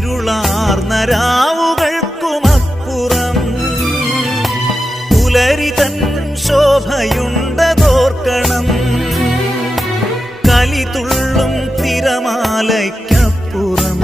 ഇരുളാർന്ന രാവുകൾക്കുമപ്പുറം പുലരി തൻ ശോഭയുണ്ടതോർക്കണം. കലിതുള്ളും തിരമാലയ്ക്കപ്പുറം.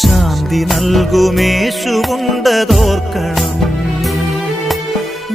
ശാന്തി നൽകുമേശുണ്ടതോർക്കണം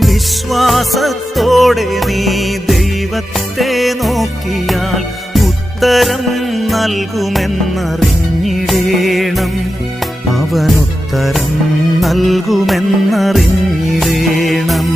വിശ്വാസത്തോടെ നീ ദൈവത്തെ നോക്കിയാൽ ഉത്തരം നൽകുമെന്നറിഞ്ഞിടേണം. അവനുത്തരം നൽകുമെന്നറിഞ്ഞിടേണം.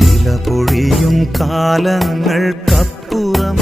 ഇല പൊഴിയും കാലങ്ങൾക്കപ്പുറം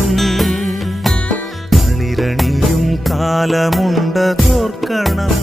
കളിരണിയും കാലമുണ്ട് തോർക്കണം.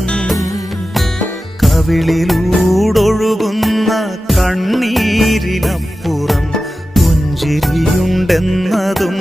കവിളിലൂടൊഴുകുന്ന കണ്ണീരിനപ്പുറം പുഞ്ചിരിയുണ്ടെന്നതും